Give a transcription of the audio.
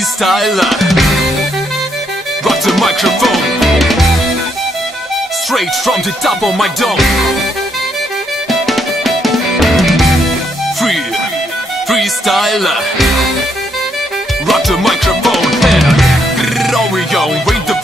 freestyler. Rock the microphone. Straight from the top of my dome. Free, freestyler. Rock the microphone. Yeah. Roll your way the